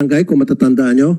barangay kung matatandaan nyo?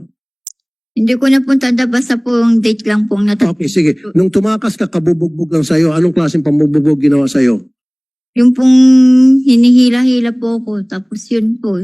Hindi ko na po tanda, basta po yung date lang pong natatanda. Okay, sige. Nung tumakas ka, kabubugbog lang sa'yo. Anong klaseng pambubugbog ginawa sa'yo? Yung pong hinihila-hila po ako, tapos yun po,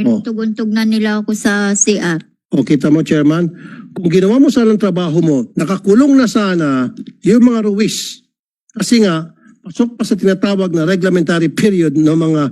Oh. inutuguntog na nila ako sa CR. O kita mo, Chairman, kung ginawa mo sana ang trabaho mo, nakakulong na sana yung mga ruwis. Kasi nga, pasok pa sa tinatawag na reglementary period ng mga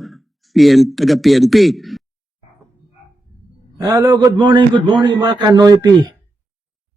PN, taga-PNP. Hello, good morning, good morning mga kanoypi.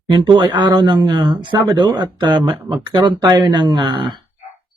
Ngayon po ay araw ng ah, Sabado at ah, ma- magkaroon tayo ng ah,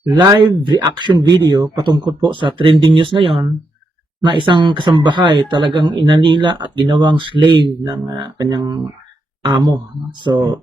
live reaction video patungkol po sa trending news ngayon na isang kasambahay talagang inalila at ginawang slave ng ah, kanyang amo. So,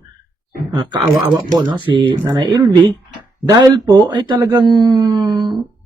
ah, kaawa-awa po no, si Nanay Ilvi dahil po ay talagang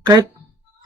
kahit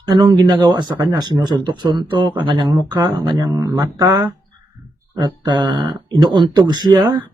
anong ginagawa sa kanya, sinusuntok-suntok ang kanyang mukha, ang kanyang mata, at ah, inuuntog siya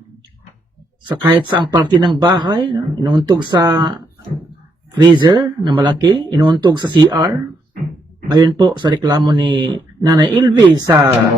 sa kahit saang parte ng bahay, inuuntog sa freezer na malaki, inuuntog sa CR. Ayun po sa reklamo ni Nanay Ilvi sa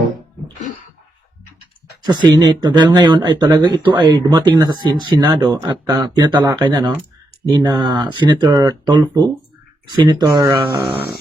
sa Senate. No? Dahil ngayon ay talagang ito ay dumating na sa Senado at ah, tinatalakay na no ni na Senator Tolfo, Senator ah,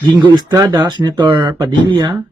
Jingo Estrada, Senator Padilla,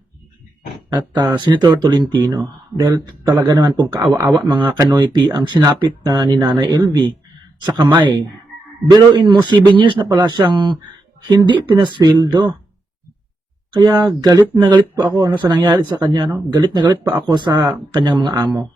at ah, Senator Tolentino dahil talaga naman pong kaawa-awa mga kanoypi ang sinapit na ni Nanay LV sa kamay. Biruin mo 7 years na pala siyang hindi pinasweldo. Kaya galit na galit po ako ano, sa nangyari sa kanya. No? Galit na galit pa ako sa kanyang mga amo.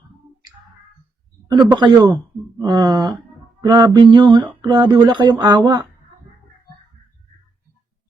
Ano ba kayo? Ah, grabe nyo. Grabe, wala kayong awa.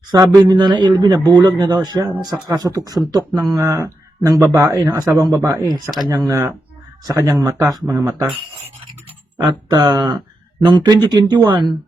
Sabi ni Nana Ilby na bulag na daw siya no, sa kasutok-suntok ng ah, ng babae, ng asawang babae sa kanyang ah, sa kanyang mata, mga mata. At ah, noong 2021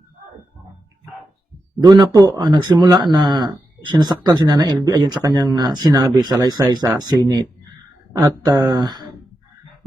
doon na po ah, nagsimula na sinasaktan si Nana LB ayon sa kanyang ah, sinabi sa laysay sa Senate. At ah,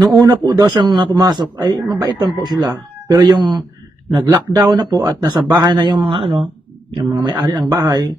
nung una po daw siyang pumasok ay mabaitan po sila. Pero yung nag-lockdown na po at nasa bahay na yung mga ano, yung mga may-ari ng bahay,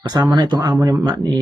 kasama na itong amo ni, ni,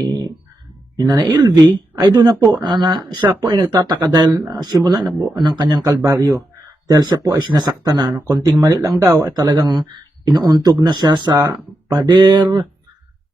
ni Nanay Ilvi, ay doon na po na, na siya po ay nagtataka dahil ah, simula na po ng kanyang kalbaryo. Dahil siya po ay sinasaktan na. no? Konting mali lang daw ay talagang inuuntog na siya sa pader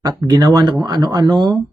at ginawa na kung ano-ano.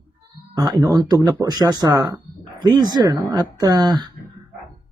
Ah, inuuntog na po siya sa freezer. No? At ah,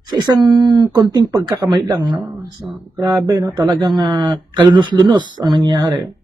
sa isang konting pagkakamali lang. No? So, grabe, no? talagang ah, kalunos-lunos ang nangyari.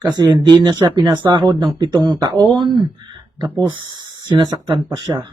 Kasi hindi na siya pinasahod ng pitong taon, tapos sinasaktan pa siya.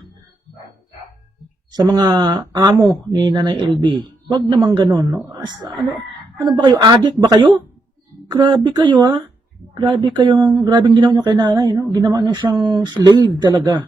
Sa mga amo ni Nanay LB, wag naman ganun. No? As, ano, ano ba kayo? Addict ba kayo? Grabe kayo ha. Grabe kayong, grabe ginawa nyo kay nanay. No? Ginawa nyo siyang slave talaga.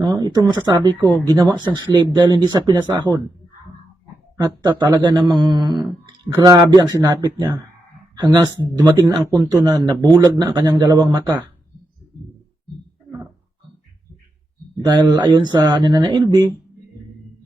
No? Itong masasabi ko, ginawa siyang slave dahil hindi siya pinasahod. At ah, talaga namang grabe ang sinapit niya hanggang dumating na ang punto na nabulag na ang kanyang dalawang mata. Dahil ayon sa ni Nana LB,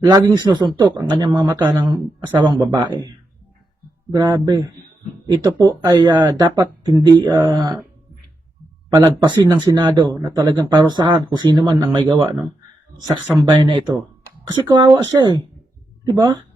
laging sinusuntok ang kanyang mga mata ng asawang babae. Grabe. Ito po ay ah, dapat hindi ah, palagpasin ng Senado na talagang parusahan kung sino man ang may gawa no, sa kasambay na ito. Kasi kawawa siya eh. Di ba?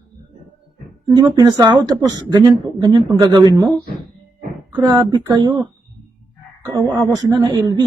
Hindi mo pinasahod tapos ganyan ganyan pang gagawin mo? Grabe kayo. Kaawa-awa si Nana LV.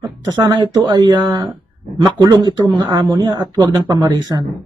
At sana ito ay ah, makulong itong mga amo niya at huwag ng pamarisan.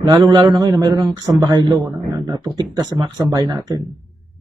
Lalong-lalo na ngayon na mayroon ng kasambahay law na, na naprotekta sa mga kasambahay natin.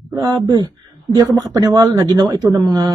Grabe. Hindi ako makapaniwala na ginawa ito ng mga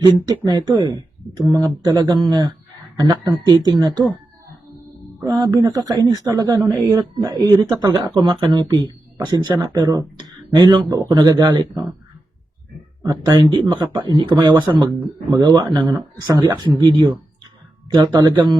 lintik na ito eh. Itong mga talagang ah, anak ng titing na to. Grabe, nakakainis talaga. No? Naiirit, naiirita talaga ako mga kanoypi. Pasensya na pero ngayon lang ako nagagalit. No? At ah, hindi, makapa, hindi ko maiwasan mag, magawa ng ano, isang reaction video. Dahil talagang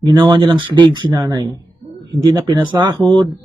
ginawa nilang slave si nanay. Hindi na pinasahod.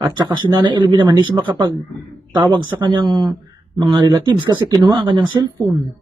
At saka si nanay Elvie naman hindi siya makapagtawag sa kanyang mga relatives kasi kinuha ang kanyang cellphone.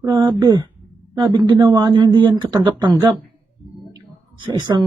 Grabe. Grabing ginawa niyo, hindi yan katanggap-tanggap. Sa isang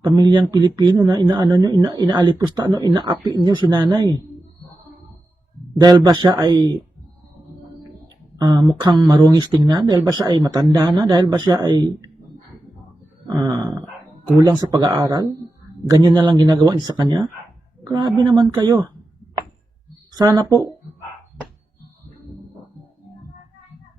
pamilyang Pilipino na inaano nyo, ina, inaalipusta, ano, inaapi nyo si nanay. Dahil ba siya ay ah, mukhang marungis tingnan? Dahil ba siya ay matanda na? Dahil ba siya ay ah, kulang sa pag-aaral? Ganyan na lang ginagawa niya sa kanya? Grabe naman kayo. Sana po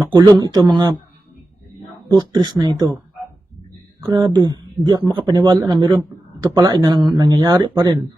makulong ito mga putres na ito. Grabe, hindi ako makapaniwala na meron ito pala ay nang, nangyayari pa rin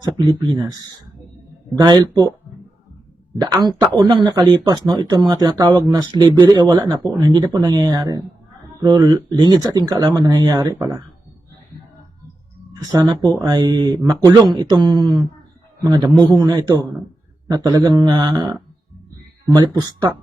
sa Pilipinas. Dahil po, daang taon nang nakalipas, no, itong mga tinatawag na slavery, eh wala na po, hindi na po nangyayari. Pero lingid sa ating kaalaman, nangyayari pala. Sana po ay makulong itong mga damuhong na ito, no, na talagang ah, malipusta,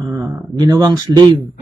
ah, ginawang slave,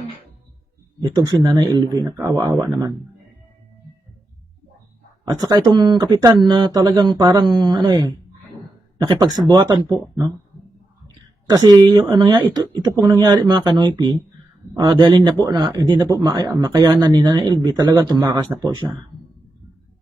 itong si Nanay Elvie, nakaawa-awa naman. At saka itong kapitan na talagang parang ano eh, nakipagsabuatan po, no? Kasi yung ano nga, ito, ito pong nangyari mga kanoypi, ah dahil na po na hindi na po ma- makayanan ni Nanay Elvie, talagang tumakas na po siya.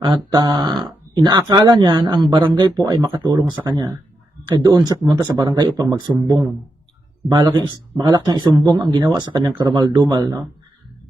At ah, inaakala niya na ang barangay po ay makatulong sa kanya. Kaya doon siya pumunta sa barangay upang magsumbong. Balak, is- balak niyang isumbong ang ginawa sa kanyang karamal-dumal no?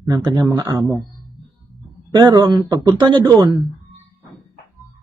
ng kanyang mga amo. Pero ang pagpunta niya doon,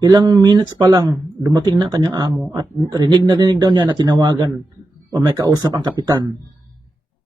ilang minutes pa lang dumating na ang kanyang amo at rinig na rinig daw niya na tinawagan o may kausap ang kapitan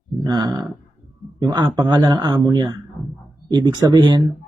na yung ah, pangalan ng amo niya. Ibig sabihin,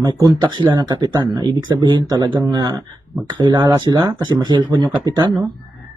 may contact sila ng kapitan. Ibig sabihin talagang ah, magkakilala sila kasi may cellphone yung kapitan. No?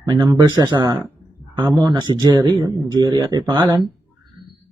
May number siya sa amo na si Jerry. Jerry at yung pangalan.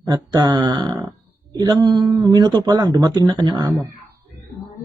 At ah, ilang minuto pa lang dumating na kanyang amo.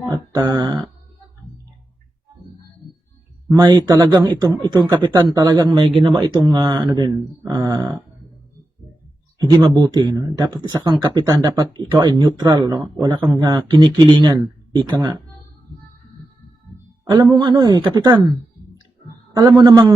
At ah, may talagang itong itong kapitan talagang may ginawa itong ah, ano din ah, hindi mabuti no dapat isa kang kapitan dapat ikaw ay neutral no wala kang ah, kinikilingan ika nga alam mo ano eh kapitan alam mo namang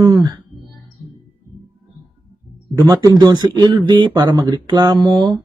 dumating doon si LV para magreklamo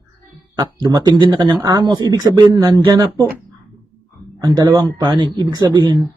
at dumating din na kanyang amo so, ibig sabihin nandyan na po ang dalawang panig ibig sabihin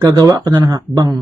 gagawa ka na ng hakbang.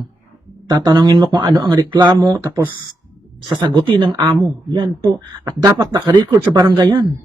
Tatanungin mo kung ano ang reklamo, tapos sasagutin ng amo. Yan po. At dapat nakarecord sa barangay yan.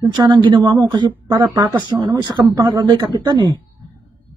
Yun sana ang ginawa mo kasi para patas yung ano mo, isa kang barangay kapitan eh.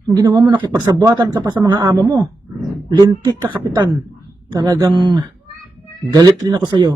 Yung ginawa mo, nakipagsabuatan ka pa sa mga amo mo. Lintik ka kapitan. Talagang galit rin ako sa'yo.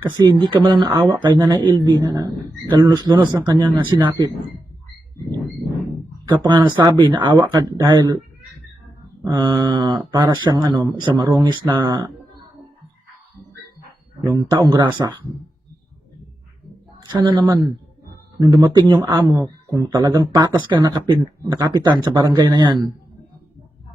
Kasi hindi ka malang naawa kay Nanay Ilby na, kalunos-lunos ang kanyang sinapit ka pa nga nagsabi na awa ka dahil ah, para siyang ano, isang marungis na yung taong grasa. Sana naman nung dumating yung amo, kung talagang patas kang nakapin, nakapitan sa barangay na yan,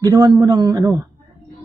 ginawan mo ng ano,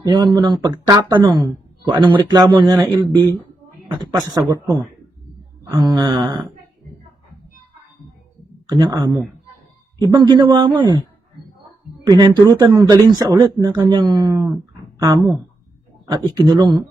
ginawan mo ng pagtatanong kung anong reklamo niya na LB at ipasasagot mo ang ah, kanyang amo. Ibang ginawa mo eh. Pinahintulutan mong dalhin sa ulit ng kanyang amo. At ikinulong,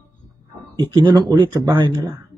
ikinulong ulit sa bahay nila.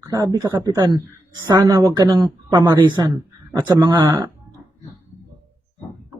Grabe ka, Kapitan. Sana wag ka ng pamarisan. At sa mga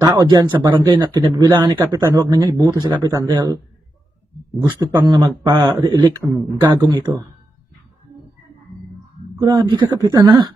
tao dyan sa barangay na kinabibilangan ni Kapitan, wag na niyo ibuto sa Kapitan dahil gusto pang magpa-re-elect ang gagong ito. Grabe ka, Kapitan ha.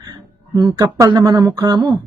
Ang kapal naman ang mukha mo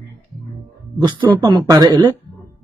gusto mo pang magpare-elect?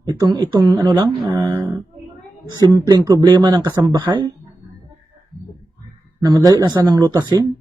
Itong, itong ano lang, ah, simpleng problema ng kasambahay na madali lang sanang lutasin.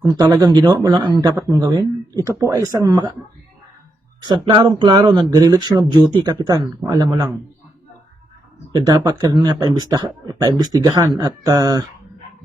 Kung talagang ginawa mo lang ang dapat mong gawin, ito po ay isang isang klarong-klaro na dereliction of duty, Kapitan, kung alam mo lang. Kaya dapat ka rin nga paimbestigahan, at uh,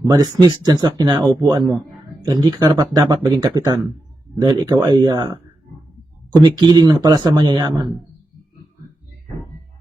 ma-dismiss dyan sa kinaupuan mo. Dahil hindi ka karapat dapat maging kapitan. Dahil ikaw ay ah, kumikiling lang pala sa mayayaman.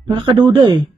Nakakaduda eh.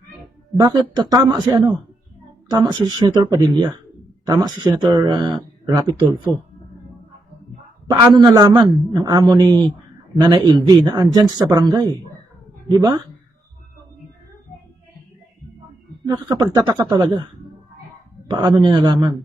Bakit ta- tama si ano? Tama si Senator Padilla. Tama si Senator uh, Rapi Tulfo. Paano nalaman ng amo ni Nanay Ilvi na andyan sa barangay? Di ba? Nakakapagtataka talaga. Paano niya nalaman?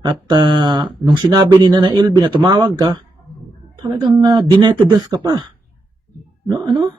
At ah, nung sinabi ni Nanay Ilvi na tumawag ka, talagang uh, to death ka pa. No, ano?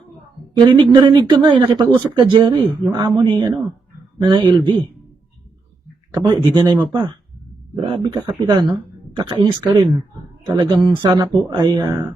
Irinig na rinig ka nga eh, nakipag-usap ka Jerry, yung amo ni ano, na ng LV. Kapag dinanay mo pa. Grabe ka kapitan, no? Kakainis ka rin. Talagang sana po ay ah,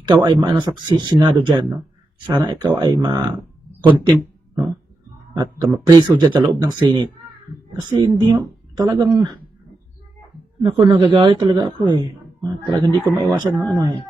ikaw ay maano sa Senado dyan, no? Sana ikaw ay ma-contempt? At ma-preso dyan sa loob ng Senate. Kasi hindi, talagang, naku, nagagalit talaga ako eh. Ah, talagang hindi ko maiwasan ng ano eh.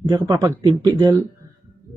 Hindi ako papagtimpi dahil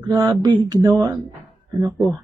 grabe, ginawa, ano ko,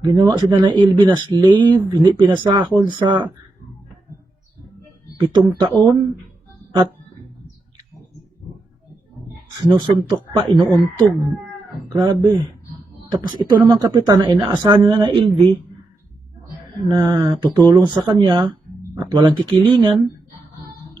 ginawa sila ng LB na slave, hindi pinasahod sa pitong taon at sinusuntok pa, inuuntog. Grabe. Tapos ito naman kapitan na inaasahan nila ng LV na tutulong sa kanya at walang kikilingan,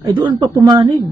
ay doon pa pumanig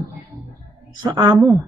sa amo.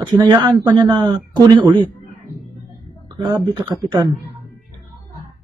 At hinayaan pa niya na kunin ulit. Grabe ka, kapitan.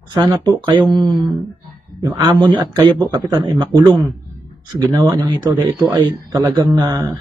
Sana po kayong, yung amo niyo at kayo po, kapitan, ay makulong sa ginawa niyo ito dahil ito ay talagang na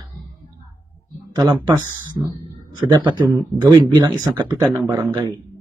talampas no? sa dapat yung gawin bilang isang kapitan ng barangay.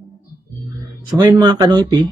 So ngayon mga kanoypi,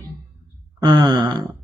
ah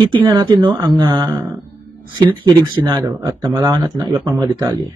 titingnan natin no ang uh, Senate hearing Senado at uh, malaman natin ang iba pang mga detalye.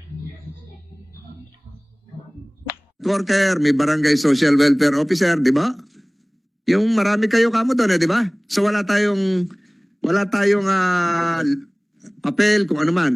worker, may barangay social welfare officer, di ba? Yung marami kayo kamo doon, eh, di ba? So wala tayong wala tayong ah, papel kung ano man.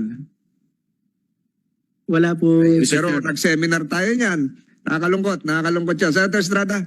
Wala po. Pero nag-seminar tayo niyan. Nakakalungkot, nakakalungkot siya. Senator Estrada,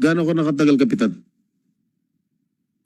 Gaano ko nakatagal, Kapitan?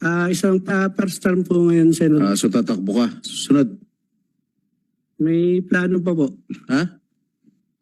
Ah, isang ah, first term po ngayon, Senator. Ah, so tatakbo ka. Susunod. May plano pa po. Ha?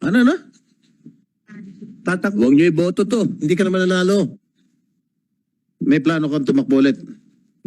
Ano na? Tatak Huwag niyo iboto to. Hindi ka naman nanalo. May plano kang tumakbo ulit.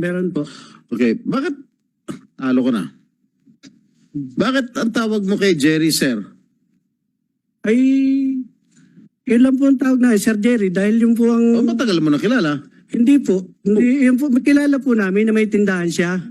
meron po. Okay, bakit? Talo ko na. Bakit ang tawag mo kay Jerry, sir? Ay, yun lang po ang tawag na, Sir Jerry, dahil yung po ang... matagal mo na kilala. Hindi po. Hindi, yun po, kilala po namin na may tindahan siya.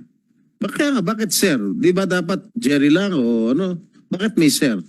Bak- Kaya nga, bakit sir? Di ba dapat Jerry lang o ano? Bakit may sir?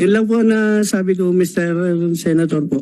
Yun lang po na sabi ko, Mr. Senator po.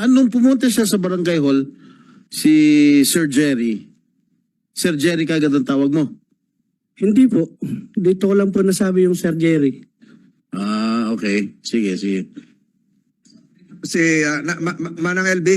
Anong pumunta siya sa barangay hall, si Sir Jerry, Sir Jerry kagad ang tawag mo? Hindi po. Dito ko lang po nasabi yung Sir Jerry. Ah, okay. Sige, sige. si ah, na, ma, ma- Manang LB,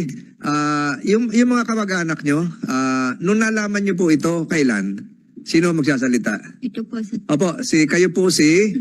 ah, yung yung mga kamag-anak nyo, ah, nung nalaman nyo po ito, kailan? Sino magsasalita? Ito po sa Opo, si kayo po si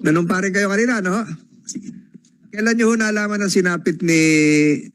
Nanumparin kayo kanina, no? Kailan nyo ho nalaman ng sinapit ni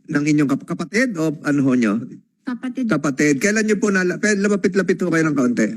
ng inyong kap- kapatid o ano ho nyo? kapatid. Kapatid. Kailan nyo po nala pe- lapit-lapit ho kayo ng kaunti?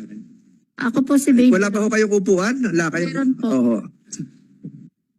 Ako po si Baby. Wala pa ho kayong upuan? Wala kayo? Meron po. Oo.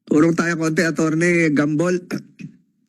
Urong tayo konti, attorney Gambol.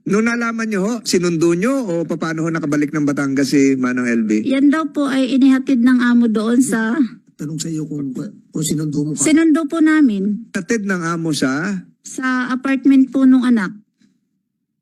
Nung nalaman nyo ho, sinundo nyo o paano ho nakabalik ng Batangas si Manang LB? Yan daw po ay inihatid ng amo doon sa... tanong sa iyo kung, kung sinundo mo ka. Sinundo po namin Tatid ng amo sa sa apartment po nung anak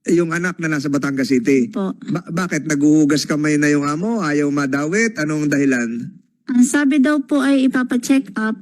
yung anak na nasa Batangas City. po. Ba- bakit? Naguhugas kamay na yung amo? Ayaw madawit? Anong dahilan? Ang sabi daw po ay ipapacheck up.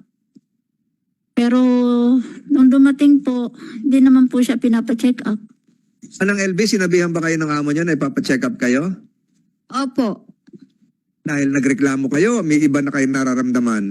Pero nung dumating po, hindi naman po siya pinapacheck up. Anang LB, sinabihan ba kayo ng amo nyo na ipapacheck up kayo? Opo. Dahil nagreklamo kayo, may iba na kayong nararamdaman.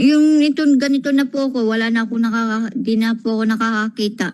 Yung ito, ganito na po ako, wala na ako nakaka, di na po ako nakakakita.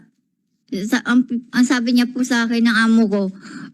Sa, ang, ang sabi niya po sa akin ng amo ko,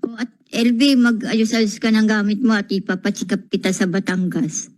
"O, at LB, mag-ayos-ayos ka ng gamit mo at ipapacheck up kita sa Batangas.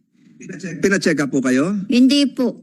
Pinacheck, pinacheck up po kayo? Hindi po.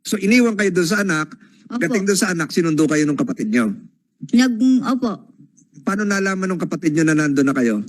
So iniwan kayo doon sa anak, Opo. gating doon sa anak, sinundo kayo ng kapatid nyo. Nag, opo. Paano nalaman ng kapatid nyo na nandun na kayo?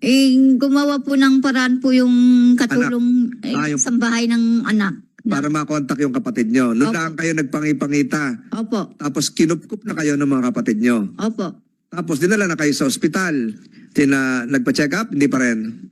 Eh, gumawa po ng paraan po yung katulong eh, Ah, yung- sa bahay ng anak. Para makontak yung kapatid nyo. Noon Opo. lang kayo nagpangipangita. Opo. Tapos kinupkup na kayo ng mga kapatid nyo. Opo. Tapos dinala na kayo sa ospital. Tina, nagpa-check up? Hindi pa rin.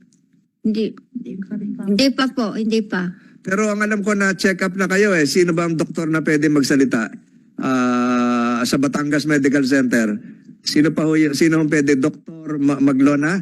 Hindi. Hindi pa po. Hindi pa. Pero ang alam ko na check up na kayo eh. Sino ba ang doktor na pwede magsalita Ah, sa Batangas Medical Center? Sino pa ho y- sino ang pwede doktor ma- maglona?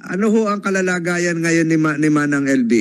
Ano ho ang kalalagayan ngayon ni, Ma- ni Manang LB?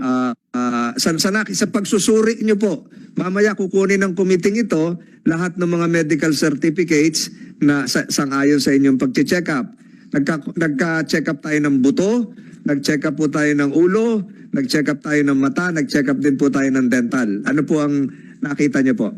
Ah, ah, sa, sa, sa pagsusuri nyo po, mamaya kukunin ng committee ito lahat ng mga medical certificates na sa, sangayon sa inyong pag-check up. Nagka, nagka-check up tayo ng buto, nag-check up po tayo ng ulo, nag-check up tayo ng mata, nag-check up din po tayo ng dental. Ano po ang nakita nyo po?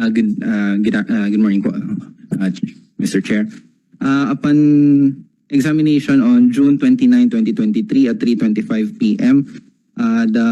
Uh, good, uh, good, uh, good morning po, uh, Mr. Chair. Uh, upon examination on June 29, 2023 at 3.25 p.m., uh, the,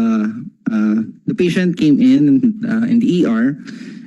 uh, the patient came in uh, in the ER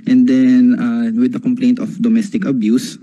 and then uh, with a complaint of domestic abuse.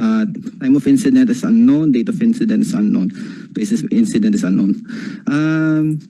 Uh, time of incident is unknown, date of incident is unknown, basis incident is unknown. Um,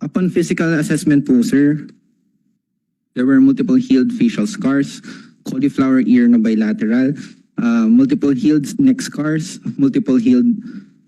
upon physical assessment po, sir, There were multiple healed facial scars, cauliflower ear na bilateral, uh, multiple healed neck scars, multiple healed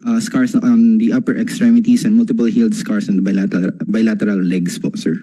uh, scars on the upper extremities, and multiple healed scars on the bilateral, bilateral legs po, sir.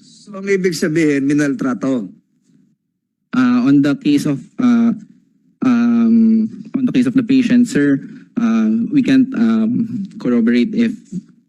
So, ang ibig sabihin, minaltrato. Uh, on the case of uh, um, on the case of the patient, sir, uh, we can't um, corroborate if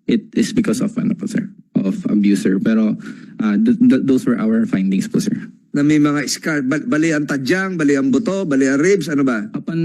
it is because of ano po, sir, of abuser. Pero uh, th- th- those were our findings po, sir. Na may mga scar, bal- bali ang tadyang, bali ang buto, bali ang ribs, ano ba? Upon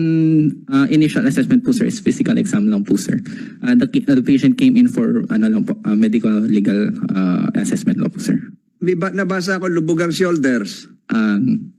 uh, initial assessment po sir, is physical exam lang po sir. Uh, the, ki- the patient came in for ano lang po, uh, medical legal uh, assessment lang po sir. May ba, nabasa ko lubugang shoulders. Um,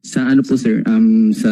sa ano po sir, um, sa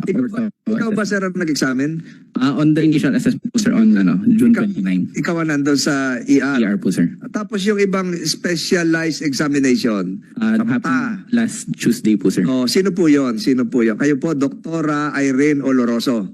Ikaw ba, ikaw ba sir ang nag-examine? Uh, on the initial assessment po sir on ano, June Ikaw- 29. Ikaw ang nandun sa ER. ER po sir. Tapos yung ibang specialized examination. Uh, Sa mata. happened last Tuesday po sir. Oh, sino po yon? Sino po yon? Kayo po, Doktora Irene Oloroso.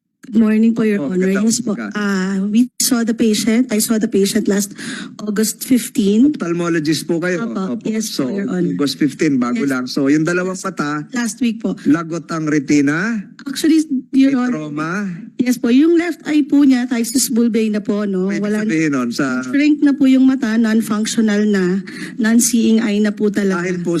Good morning po, Your Oh, Honor. Yes po. umaga. Ah, we saw the patient. I saw the patient last August 15. Ophthalmologist po kayo. Opo. Yes so, po, Your Honor. August 15, bago Yes. lang. So, yung dalawang mata, Last week po. lagot ang retina, Actually, may Your Honor, trauma. yes po, yung left eye po niya, thysis bulbae na po, no? May Wala sabihin nun sa... Shrink na po yung mata, non-functional na, non-seeing eye na po talaga. Dahil po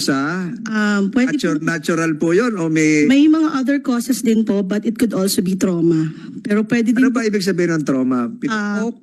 sa Um, pwede po, natural, natural po yun o may... may mga other causes din po, but it could also be trauma. Pero pwede din Ano ba ibig sabihin ng trauma? Ah, Pinutok?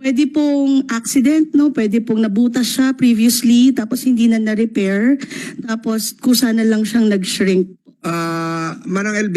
Pwede pong accident, no? Pwede pong nabutas siya previously, tapos hindi na na-repair. Tapos kusa na lang siyang nag-shrink. Ah, Manang LB,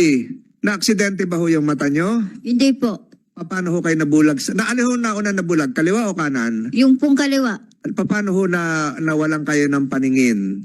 na-aksidente ba ho yung mata nyo? Hindi po. Paano ho kayo nabulag? sa- Na, ano ho nauna nabulag? Kaliwa o kanan? Yung pong kaliwa. Paano ho na nawalan kayo ng paningin?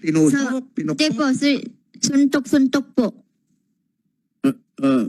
Tinusok? Sa- Pinukpok? Hindi po, sir, suntok-suntok po. Uh, uh,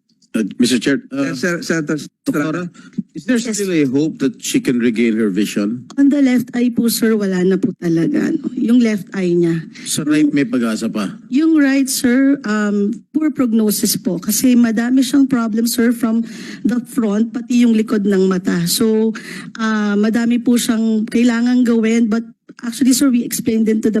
uh, Mr. Chair, uh, Sen- Senator Doctora, is there Yes. still a hope that she can regain her vision? On the left eye po, sir, wala na po talaga. No? Yung left eye niya. Sa right may pag-asa pa. Yung right, sir, um, poor prognosis po. Kasi madami siyang problem, sir, from the front, pati yung likod ng mata. So, ah, madami po siyang kailangan gawin. But actually, sir, we explained din to the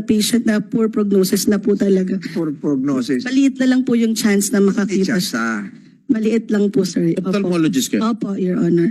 patient na poor prognosis na po talaga. for prognosis. Maliit na lang po yung chance na makakita Teachers, siya. ah. Maliit lang po, sir. Opo. Ophthalmologist kayo. Opo, Your Honor.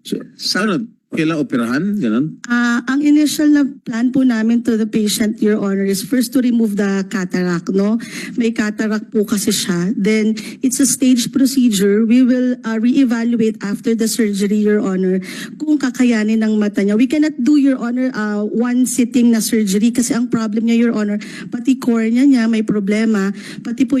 So, ano, kailang operahan? Ganon? Ah, ang initial na plan po namin to the patient, Your Honor, is first to remove the cataract, no? May cataract po kasi siya. Then, it's a staged procedure. We will uh, reevaluate after the surgery, Your Honor, kung kakayanin ng mata niya. We cannot do, Your Honor, uh, one sitting na surgery kasi ang problem niya, Your Honor, pati cornea niya may problema, pati po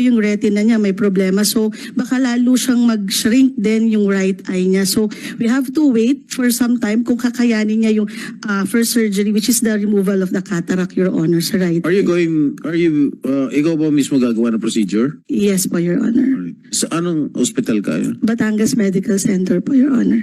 yung retina niya may problema. So, baka lalo siyang mag-shrink din yung right eye niya. So, we have to wait for some time kung kakayanin niya yung uh, first surgery which is the removal of the cataract, Your Honor, sa right Are you going, are you, uh, ikaw ba mismo gagawa ng procedure? Yes po, Your Honor. Sa anong hospital kayo? Batangas Medical Center po, Your Honor.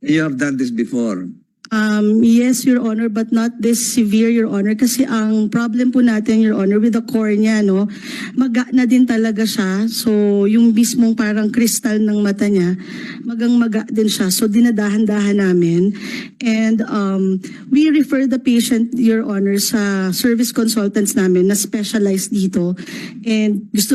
You have done this before. Um, yes, Your Honor, but not this severe, Your Honor. Kasi ang problem po natin, Your Honor, with the cornea, no, maga na din talaga siya. So, yung mismong parang kristal ng mata niya, magang maga din siya. So, dinadahan-dahan namin. And um, we refer the patient, Your Honor, sa service consultants namin na specialized dito. And gusto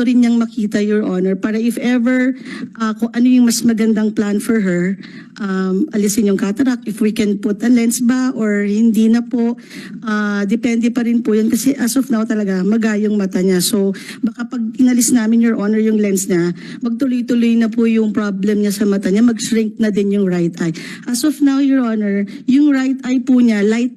rin niyang makita, Your Honor, para if ever uh, kung ano yung mas magandang plan for her, um, alisin yung cataract, if we can put a lens ba or hindi na po, ah, depende pa rin po yun kasi as of now talaga magayong mata niya. So baka pag inalis namin, Your Honor, yung lens niya, magtuloy-tuloy na po yung problem niya sa mata niya, mag-shrink na din yung right eye. As of now, Your Honor, yung right eye po niya, light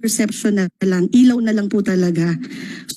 perception na lang, ilaw na lang po talaga.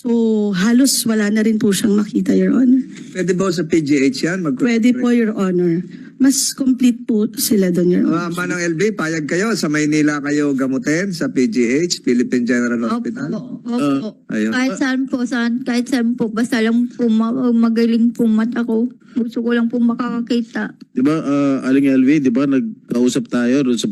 So halos wala na rin po siyang makita, Your Honor. Pwede ba sa PGH yan? Mag- Pwede po, Your Honor. Mas complete po sila doon, Your Mga Honor. manang LB, payag kayo sa Maynila kayo gamutin sa PGH, Philippine General Hospital. Opo, opo. Ayun. Kahit saan po, saan, kahit saan po, basta lang po ma- magaling po mata ko. Gusto ko lang po makakakita. Di ba, ah, Aling LV, di ba, nagkausap tayo doon sa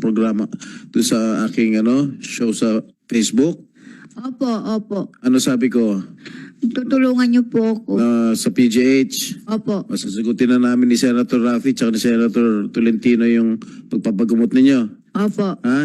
programa, doon sa aking ano, show sa Facebook. Opo, opo. Ano sabi ko? Tutulungan niyo po ako. Na sa PGH, Opo. masasagutin na namin ni Senator Rafi at ni Senator Tolentino yung pagpapagamot ninyo. Opo. Ha?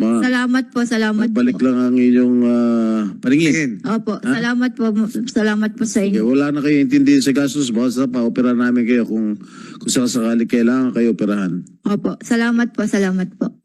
Ma Salamat po, salamat balik po. lang ang inyong ah, paningin. Opo, salamat po. Salamat po sa Okay, inyo. wala na kayo intindihin sa gastos, basta pa-opera namin kayo kung, kung sakasakali kailangan kayo operahan. Opo, salamat po, salamat po.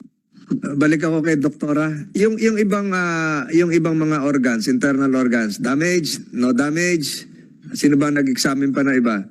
Balik ako kay doktora. Yung yung ibang ah, yung ibang mga organs, internal organs, damage, no damage. Sino ba nag-examine pa na iba?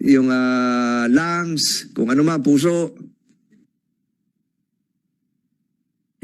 Yung ah, lungs, kung ano man, puso.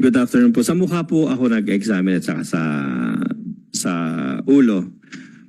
Good afternoon po. Sa mukha po ako nag-examine at saka sa, sa ulo.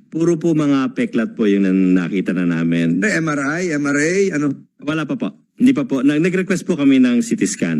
Puro po mga peklat po yung nakita na namin. Hindi, MRI, MRA, ano? Wala pa po. Hindi pa po. Nag- Nag-request po kami ng CT scan.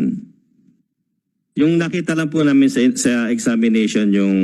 Yung nakita lang po namin sa, sa examination yung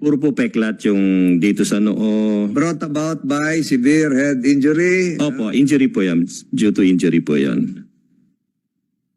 puro po peklat yung dito sa noo. Brought about by severe head injury. Opo, injury po yan. Due to injury po yan.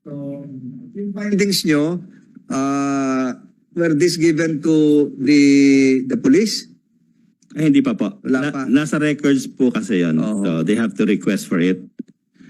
So, yung findings nyo, uh, were this given to the the police? Ay, hindi pa po. Wala pa. nasa records po kasi yan. Oo. So they have to request for it.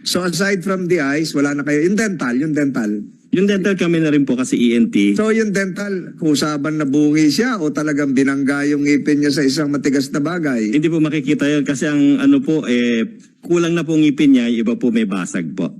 So aside from the eyes, wala na kayo. Yung dental, yung dental. Yung dental kami na rin po kasi ENT. So yung dental, kusaban na bungi siya o talagang binangga yung ngipin niya sa isang matigas na bagay? Hindi po makikita yun kasi ang ano po, eh, kulang na po ngipin niya, yung iba po may basag po.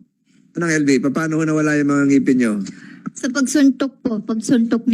Anong LB, paano ho nawala yung mga ngipin niyo? Sa pagsuntok po, pagsuntok